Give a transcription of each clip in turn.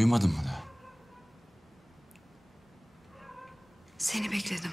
Uyumadın mı daha? Seni bekledim.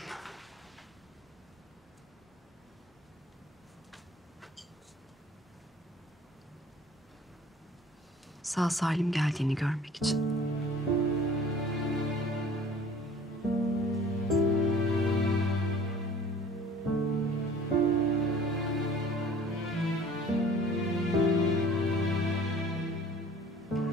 Sağ salim geldiğini görmek için.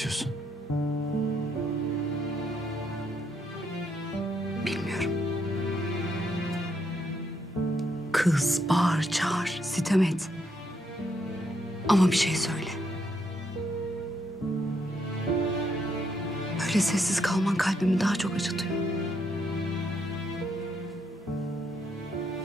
İstiyorsun? Bilmiyorum. Kız, bağır, çağır, sitem et. Ama bir şey söyle. Böyle sessiz kalman kalbimi daha çok acıtıyor.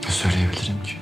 Ne söyleyebilirim ki?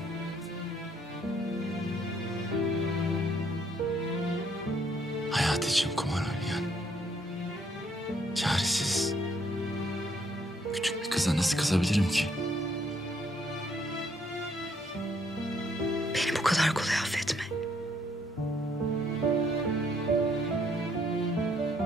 Çaresiz, küçük bir kıza nasıl kızabilirim ki? Beni bu kadar kolay affetme.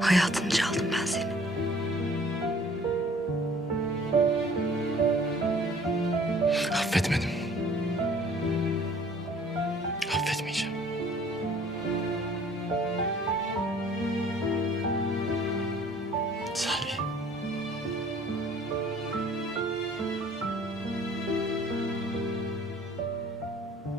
Hayatını çaldım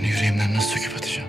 Seni yüreğimden nasıl söküp atacağım?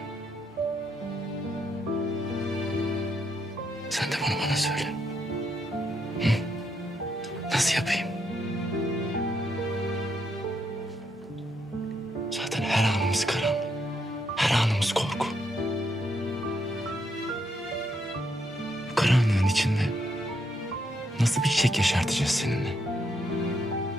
Sen de bunu bana söyle. Nasıl yapayım? Zaten her anımız karanlık. Her anımız korku. Bu karanlığın içinde nasıl bir çiçek yaşartacağız seninle?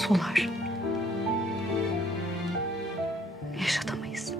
Solar. Yaşatamayız.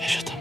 Yaşatamayız.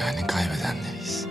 Yani kaybedenleriyiz.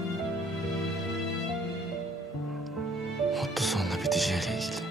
Mutlu sonla biteceğiyle ilgili.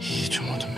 Hiç umudum